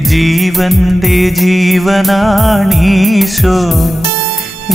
ജീവന്റെ ജീവനാണീശോ.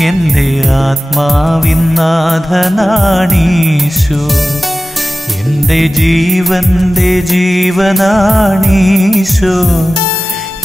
എന്റെ ആത്മാവിനാഥനാണീശോ എന്റെ ജീവന്റെ ജീവനാണീശോ.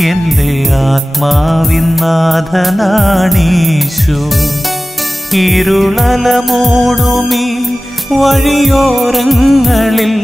എന്റെ ആത്മാവിനാഥനാണീശോ ഇരുളലമോടുമീ വഴിയോരങ്ങളിൽ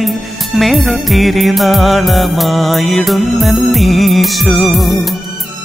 മെഴുതിരിനാളമായിടുന്നീശോ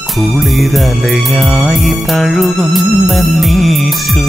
കുളിരലയായി തഴുകുന്നീശോ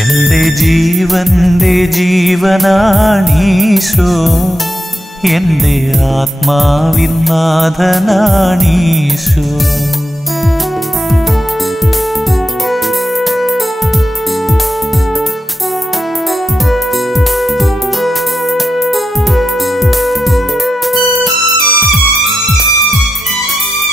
എന്റെ ജീവന്റെ ജീവനാണീശോ. എന്റെ ആത്മാവിനാഥനാണീശോ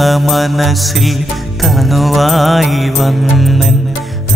പുകയുന്ന മനസ്സിൽ തനുവായി വന്നൻ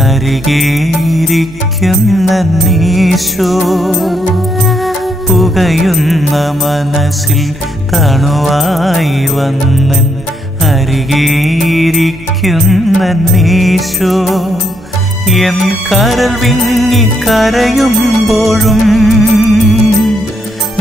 അരികേരിക്കുന്ന നീശോ. പുകയുന്ന മനസ്സിൽ തണുവായി വന്നൻ അരികേരിക്കുന്ന നീശോ. എൻ കരൽ വിങ്ങി കരയുമ്പോഴും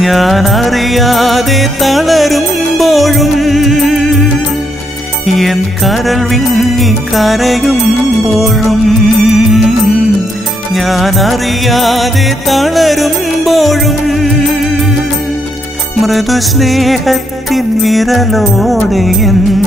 ഞാൻ അറിയാതെ തളരുമ്പോഴും എൻ കരൾ വിങ്ങി കരയുമ്പോഴും ഞാൻ അറിയാതെ തളരുമ്പോഴും മൃദുസ്നേഹത്തിൻ വിരലോടെ എൻ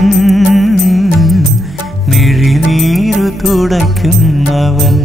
മിഴിനീരു തുടയ്ക്കുന്നവൻ.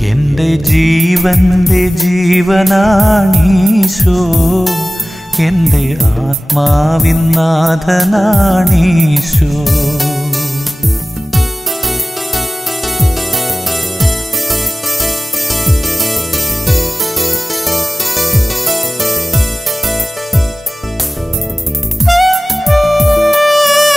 എന്റെ ജീവന്റെ ജീവനാണീശോ. എന്റെ ആത്മാവിനാഥനാണീശോ വിങ്ങുന്ന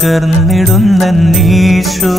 പകർന്നിടുന്ന നീശോ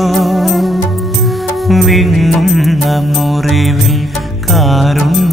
വിങ്ങുന്ന മുറിവിൽ കാരുണ്യമോറും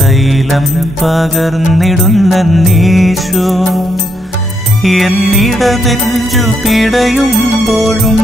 തൈലം പകർന്നിടുന്ന നീശോ എന്നിട നെഞ്ചു പിടയുമ്പോഴും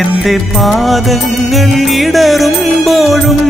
എന്റെ പാദങ്ങൾ ഇടറുമ്പോഴും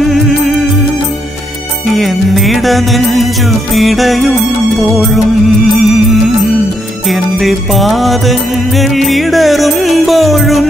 എന്നിടനെഞ്ചു പിടയുമ്പോഴും എന്റെ പാദങ്ങൾ ഇടറുമ്പോഴും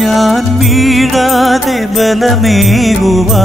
ഞാൻ വീഴാതെ ബലമേകുവാൻ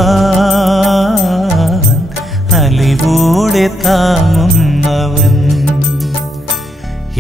അലിവോടെ താങ്ങുന്നവൻ.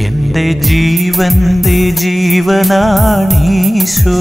എന്റെ ജീവന്റെ ജീവനാണീശോ.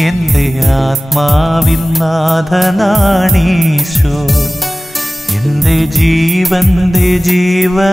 എന്റെ ആത്മാവിനാഥനാണീശോ എന്റെ ജീവന്റെ ജീവനാണീശോ.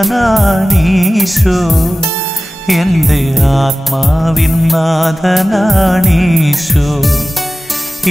എന്റെ ആത്മാവിനാഥനാണീശോ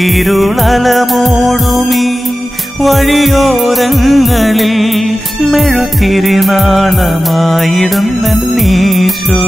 ഇരുളലമോടുമീ വഴിയോരങ്ങളിൽ മെഴുതിരിനാളമായിടുന്നീശോ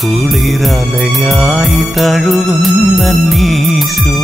കുളിരലയായി തഴുകുന്നീശോ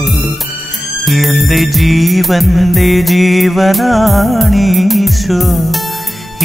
എന്റെ ജീവന്റെ ജീവനാണീശോ.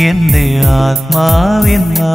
എന്റെ ആത്മാവിനാഥനാണീശോ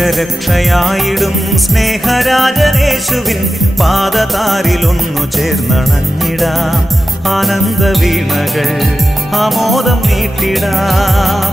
ഏകരക്ഷയായിടും സ്നേഹരാജനേശുവിൻ പാദതാരിലൊന്നു ചേർന്നണഞ്ഞിടാം. ആനന്ദ വീണകൾ ആമോദം നീട്ടിടാം.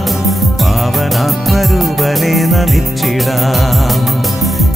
പാവനാത്മരൂപനെ നമിച്ചിടാം.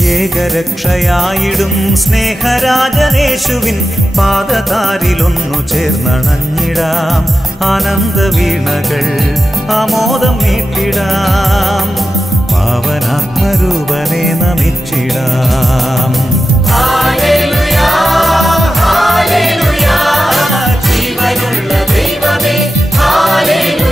ഏകരക്ഷയായിടും സ്നേഹരാജനേശുവിൻ പാദതാരിലൊന്നു ചേർന്നണഞ്ഞിടാം. ആനന്ദ വീണകൾ ആമോദം നീട്ടിടാം. പാവനാത്മരൂപനെ നമിച്ചിടാം.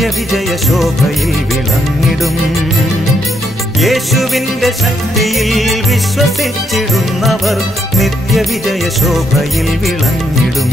നിത്യവിജയ ശോഭയിൽ വിളങ്ങിടും. യേശുവിന്റെ ശക്തിയിൽ വിശ്വസിച്ചിടുന്നവർ നിത്യവിജയ ശോഭയിൽ വിളങ്ങിടും.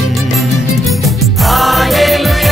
ഹാലേലുയ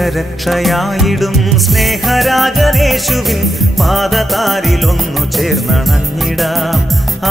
ഏകരക്ഷയായിടും സ്നേഹരാജനേശുവിൻ പാദതാരിലൊന്നു ചേർന്നണഞ്ഞിടാം.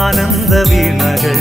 ആനന്ദ വീണകൾ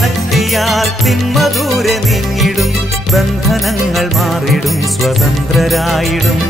ശക്തിയാൽ തിന്മ ദൂരെ നീങ്ങിടും ബന്ധനങ്ങൾ മാറിടും സ്വതന്ത്രരായിടും.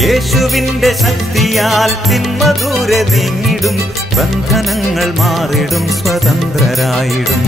യേശുവിന്റെ ശക്തിയാൽ തിന്മ ദൂരെ നീങ്ങിടും ബന്ധനങ്ങൾ മാറിടും സ്വതന്ത്രരായിടും.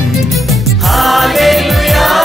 ഹാലേലുയ.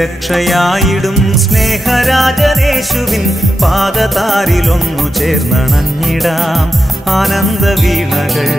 ഏകരക്ഷയായിടും സ്നേഹരാജനേശുവിൻ പാദതാരിലൊന്നു ചേർന്നണഞ്ഞിടാം. ആനന്ദ വീണകൾ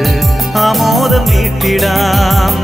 ആമോദം നീട്ടിടാം.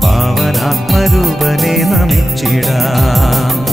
പാവനാത്മരൂപനെ നമിച്ചിടാം.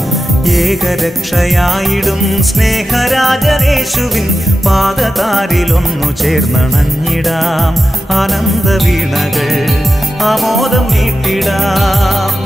ഏകരക്ഷയായിടും സ്നേഹരാജനേശുവിൻ പാദതാരിലൊന്നു ചേർന്നണഞ്ഞിടാം. ആനന്ദ വീണകൾ ആമോദം നീട്ടിടാം.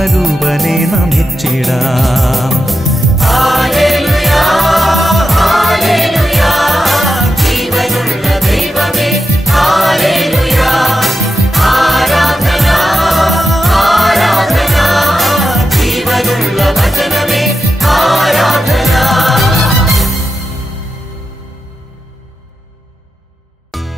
പാവനാത്മരൂപനെ നമിച്ചിടാം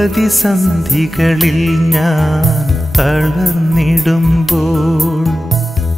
പ്രതിസന്ധികളിൽ ഞാൻ തളർന്നിടുമ്പോൾ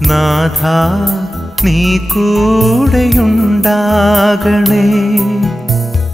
നാഥ നീ കൂടെയുണ്ടാകണേ.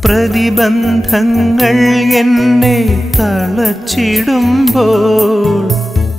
പ്രതിബന്ധങ്ങൾ എന്നെ തളച്ചിടുമ്പോൾ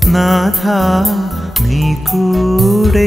നാഥ നീ കൂടെയുണ്ടാകണേ.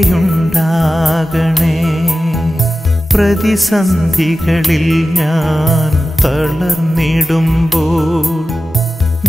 പ്രതിസന്ധികളിൽ ഞാൻ തളർന്നിടുമ്പോൾ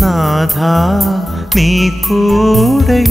നാഥ നീ കൂടെയുണ്ടാകണേ.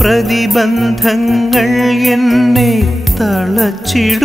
പ്രതിബന്ധങ്ങൾ എന്നെ തളച്ചിടുമ്പോൾ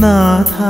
നാഥ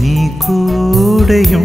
നീ കൂടെയുണ്ടാകണേ.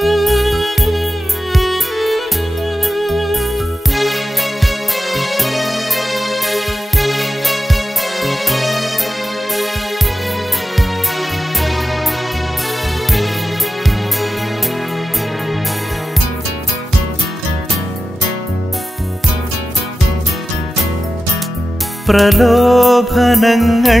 പ്രലോഭനങ്ങൾ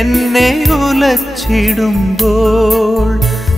എന്നെ ഉലച്ചിടുമ്പോൾ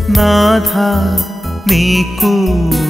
നാഥ നീ കൂടെയുണ്ടാകണേ.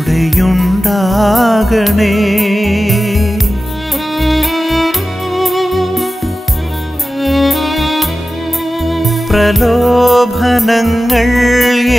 പ്രലോഭനങ്ങൾ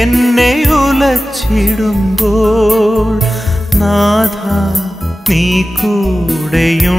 എന്നെ ഉലച്ചിടുമ്പോൾ നാഥ നീ കൂടെയുണ്ടാകണേ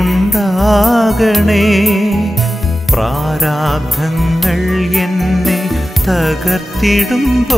പ്രാരാബ്ധങ്ങൾ എന്നെ തകർത്തിടുമ്പോൾ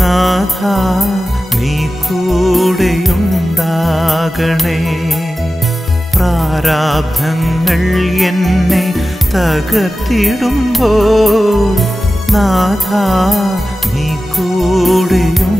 നാഥ നീ കൂടെയുണ്ടാകണേ പ്രാരാബ്ധങ്ങൾ എന്നെ തകർത്തിടുമ്പോൾ നാഥ നീ കൂടെയുണ്ടാകണേ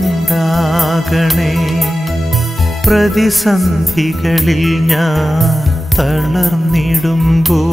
പ്രതിസന്ധികളിൽ ഞാൻ തളർന്നിടുമ്പോൾ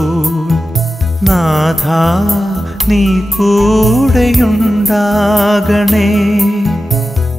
നാഥ നീ കൂടെയുണ്ടാകണേ.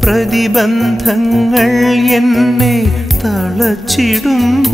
പ്രതിബന്ധങ്ങൾ എന്നെ തളച്ചിടുമ്പോൾ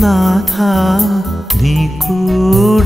നാഥ നീ കൂടെയുണ്ടാകണേ.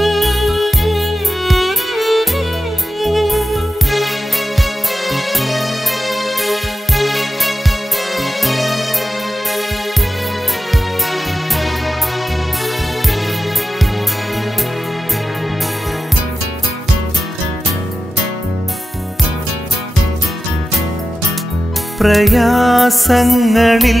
പ്രയാസങ്ങളിൽ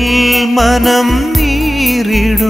മനം നീറിടുമ്പോൾ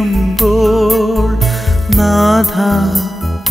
നാഥ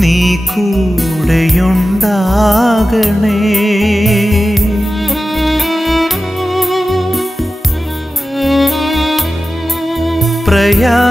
നീ കൂടെയുണ്ടാകണേ.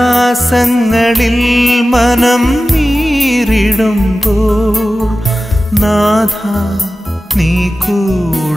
പ്രയാസങ്ങളിൽ മനം നീറിടുമ്പോൾ നാഥ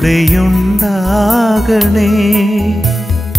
കൂടെയുണ്ടാകണേ.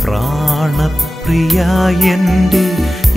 പ്രാണപ്രിയ എന്റെ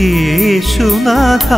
യേശുനാഥ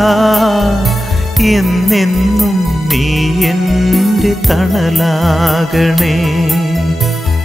എന്നെന്നും നീ എന്റെ തണലാകണേ.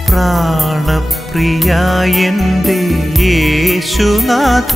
പ്രാണപ്രിയ എന്റെ യേശുനാഥ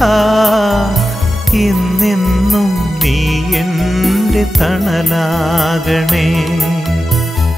എന്നെന്നും നീ എന്റെ തണലാകണേ.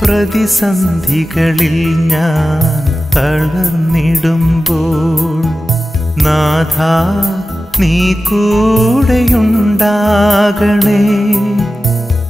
പ്രതിസന്ധികളിൽ ഞാൻ തളർന്നിടുമ്പോൾ നാഥ നീ കൂടെയുണ്ടാകണേ.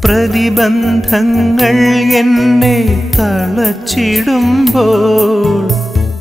പ്രതിബന്ധങ്ങൾ എന്നെ തളച്ചിടുമ്പോൾ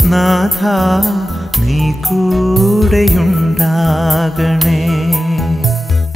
നാഥ നീ കൂടെയുണ്ടാകണേ.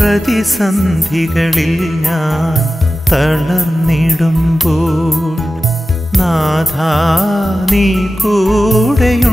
പ്രതിസന്ധികളിൽ ഞാൻ തളർന്നിടുമ്പോൾ നാഥ നീ കൂടെയുണ്ടാകണേ.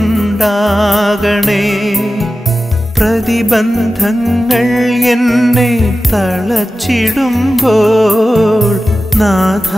പ്രതിബന്ധങ്ങൾ എന്നെ തളച്ചിടുമ്പോൾ നാഥ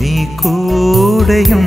നീ കൂടെയുണ്ടാകണേ.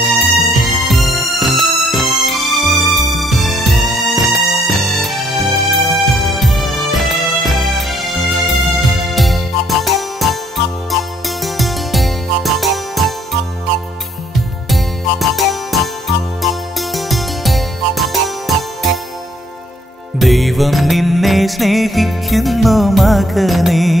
ദൈവം നിന്നെ സ്നേഹിക്കുന്നു മകനെ.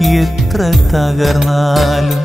എത്ര തകർന്നാലും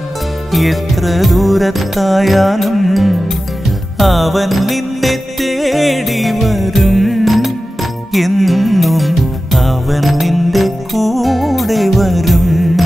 എത്ര ദൂരത്തായാലും അവൻ നിന്നെ തേടി വരും. എന്നും അവൻ നിന്റെ കൂടെ വരും.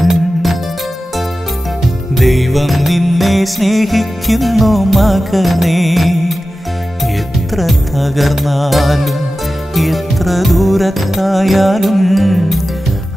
ദൈവം നിന്നെ സ്നേഹിക്കുന്നു മകനെ. എത്ര തകർന്നാലും എത്ര ദൂരത്തായാലും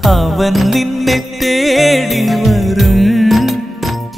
അവൻ നിന്നെ തേടി വരും.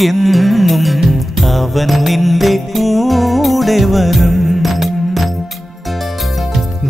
എന്നും അവൻ നിന്റെ കൂടെ വരും.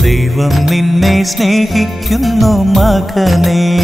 ദൈവം നിന്നെ സ്നേഹിക്കുന്നു മകനേ.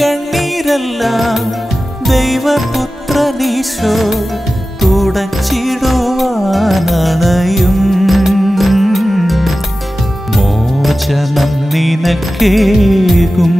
കണ്ണീരെല്ലാം ദൈവപുത്രനീശോ തുടച്ചിടുവാനണയും. മോചനം നിനക്കേകും.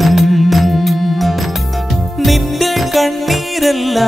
നിന്റെ കണ്ണീരല്ല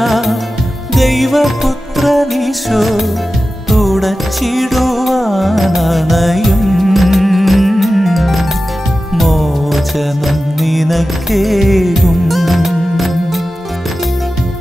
ദൈവപുത്രനീശോ തുടച്ചിടുവാനണയും. നിനക്കേകും.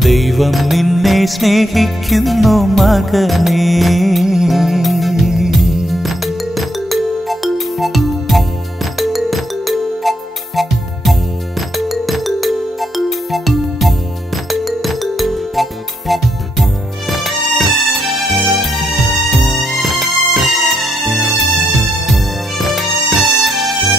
ദൈവം നിന്നെ സ്നേഹിക്കുന്നു മകനേ.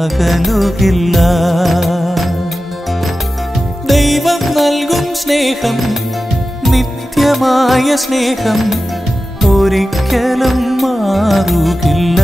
അകലുകില്ല ദൈവം നൽകും സ്നേഹം നിത്യമായ സ്നേഹം ഒരിക്കലും മാറുകില്ല.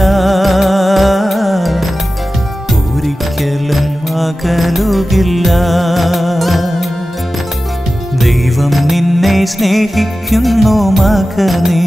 ഒരിക്കലും അകലുകില്ല ദൈവം നിന്നെ സ്നേഹിക്കുന്നു മകനെ.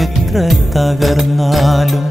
എത്ര തകർന്നാലും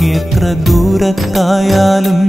എത്ര ദൂരത്തായാലും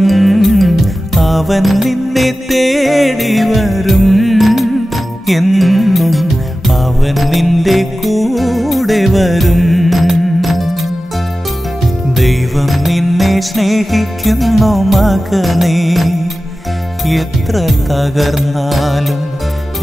അവൻ നിന്നെ തേടി വരും. എന്നും അവൻ നിന്റെ കൂടെ വരും. ദൈവം നിന്നെ സ്നേഹിക്കുന്നു മകനെ. എത്ര തകർന്നാലും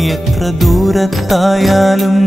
എത്ര ദൂരത്തായാലും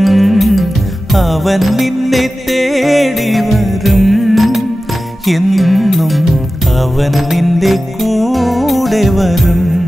അവൻ നിന്നെ തേടി വരും. എന്നും അവൻ നിന്റെ കൂടെ വരും.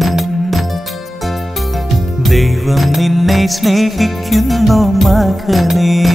ദൈവം നിന്നെ സ്നേഹിക്കുന്നു മകനേ.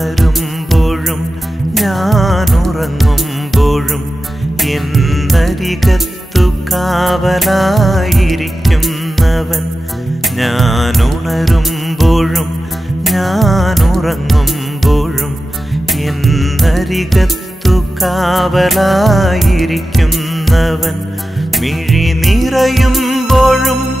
ഞാൻ ഉറങ്ങുമ്പോഴും എന്നരികത്തു കാവലായിരിക്കുന്നവൻ. ഞാനുണരുമ്പോഴും ഞാനുറങ്ങുമ്പോഴും എന്നരികത്തു കാവലായിരിക്കുന്നവൻ. മിഴി നിറയുമ്പോഴും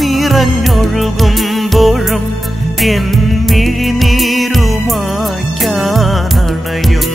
നിറഞ്ഞൊഴുകുമ്പോഴും എൻ മിഴിനീരുമായ്ക്കാനണയുന്നവൻ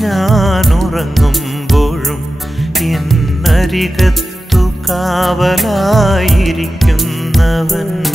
ഞാൻ ഉറങ്ങുമ്പോഴും എന്നരികത്തു കാവലായിരിക്കുന്നവൻ.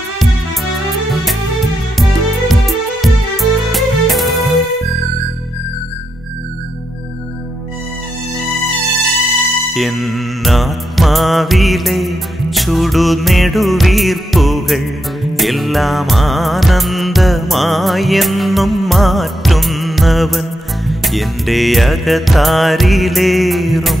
അകത്താരിലേറും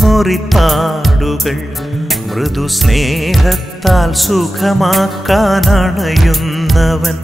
മുറിപ്പാടുകൾ മൃദു സ്നേഹത്താൽ സുഖമാക്കാനണയുന്നവൻ.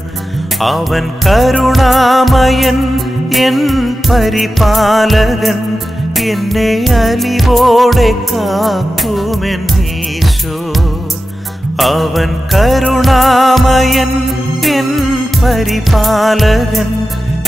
അവൻ കരുണാമയൻ എൻ പരിപാലകൻ എന്നെ അലിവോടെ കാക്കുമെന്നീശോ അവൻ കരുണാമയൻ എൻ പരിപാലകൻ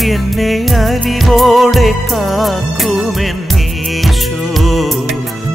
എന്നെ അലിവോടെ കാക്കുമെന്നീശോ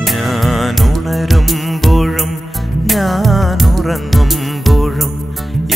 ഞാൻ ഉണരുമ്പോഴും ഞാൻ ഉറങ്ങുമ്പോഴും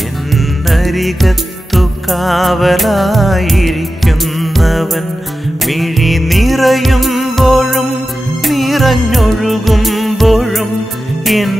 എന്നരികത്തു കാവലായിരിക്കുന്നവൻ മിഴി നിറയുമ്പോഴും നിറഞ്ഞൊഴുകുമ്പോഴും എൻ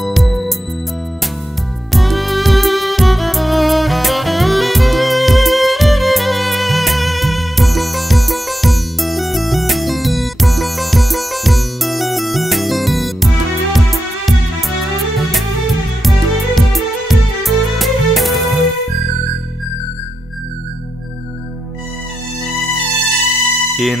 എൻ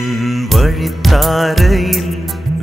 വഴിത്താരയിൽ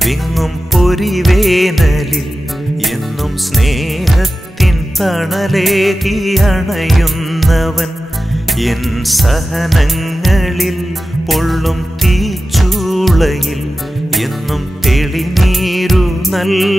വിങ്ങും പൊരിവേനലിൽ എന്നും സ്നേഹത്തിൻ തണലേകി അണയുന്നവൻ എൻ സഹനങ്ങളിൽ പൊള്ളും തീച്ചൂളയിൽ എന്നും തെളിനീരു നൽകാനണയുന്നവൻ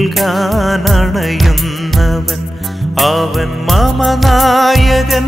അവൻ മമനായകൻ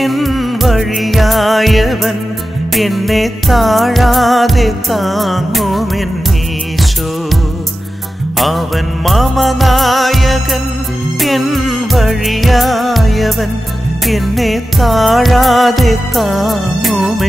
എൻ വഴിയായവൻ എന്നെ താഴാതെ താങ്ങുമെന്നീശോ അവൻ മമനായകൻ എൻ വഴിയായവൻ എന്നെ താഴാതെ താങ്ങുമെന്നീശോ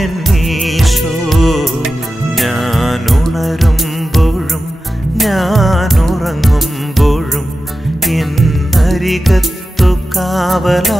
ഞാൻ ഉണരുമ്പോഴും ഞാൻ ഉറങ്ങുമ്പോഴും എന്നരികത്തു കാവലായിരിക്കുന്നവൻ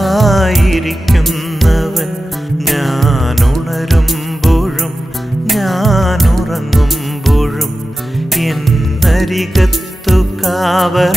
എന്നരികത്തു കാവലായിരിക്കുന്നവൻ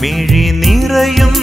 മിഴി നിറയുമ്പോഴും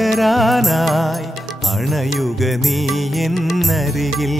പകരാനായി അണയുക നീ എന്നരികിൽ.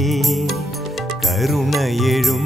കരുണയെഴും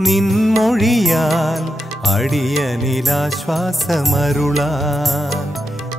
നിൻമൊഴിയാൽ അടിയനിലാശ്വാസമരുളാൻ.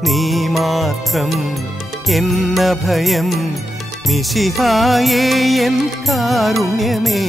നീ മാത്രം എന്ന ഭയം മിശിഹായേ എൻ കാരുണ്യമേ.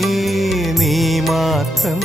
നീ മാത്രം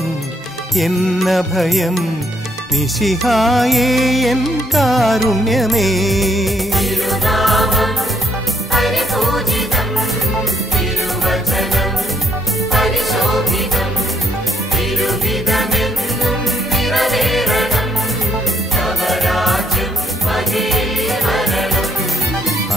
എന്ന ഭയം നിശിഹായേ എൻ കാരുണ്യമേ.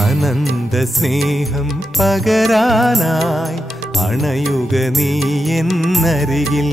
അനന്ത സ്നേഹം പകരാനായി അണയുക നീ എന്നരികിൽ.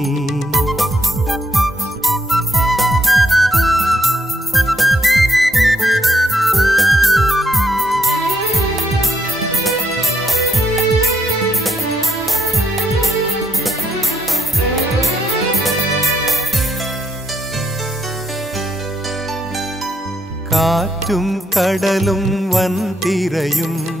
കടലും വൻതിരയും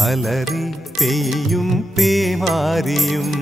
അലറി പെയ്യും പേമാരിയും.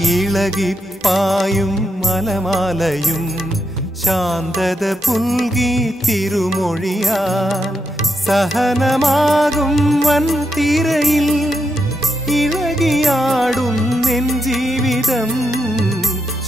ഇളകിപ്പായും മലമാലയും ശാന്തത പുൽകി തിരുമൊഴിയാൽ സഹനമാകും വൻതിരയിൽ ഇളകിയാടുന്നെൻ ജീവിതം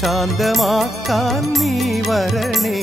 ശാന്തമാക്കാൻ നീ വരണേ.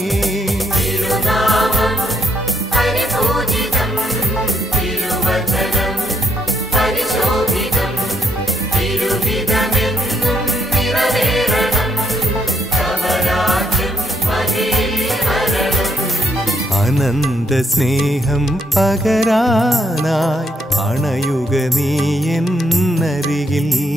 അനന്ത സ്നേഹം പകരാനായി അണയുക നീ എന്നരികിൽ.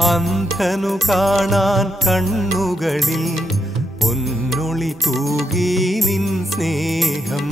അന്ധനു കാണാൻ കണ്ണുകളിൽ പൊന്നൊളി തൂകി നിൻ സ്നേഹം.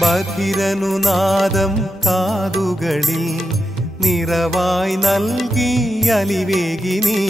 ബധിരനു നാദം കാതുകളിൽ നിറവായി നൽകി അലിവേഗിനി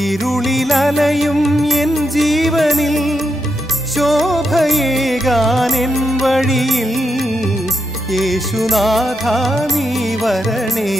ഇരുളിലലയും എൻ ജീവനിൽ ശോഭയേകാൻ എൻ വഴിയിൽ യേശുനാഥ നീ വരണേ.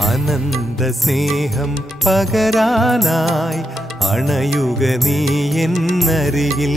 അനന്ത സ്നേഹം പകരാനായി അണയുക നീ എന്നരികിൽ.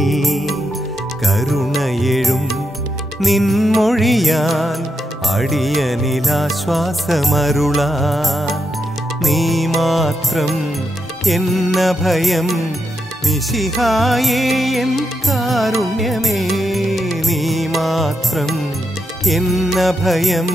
കരുണയെഴും നിൻമൊഴിയാൽ അടിയനിലാശ്വാസമരുളാ നീ മാത്രം എന്ന ഭയം നിശിഹായേ എൻ കാരുണ്യമേ. നീ മാത്രം എന്ന ഭയം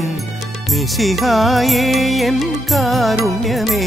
നിശിഹായേ എൻ കാരുണ്യമേ.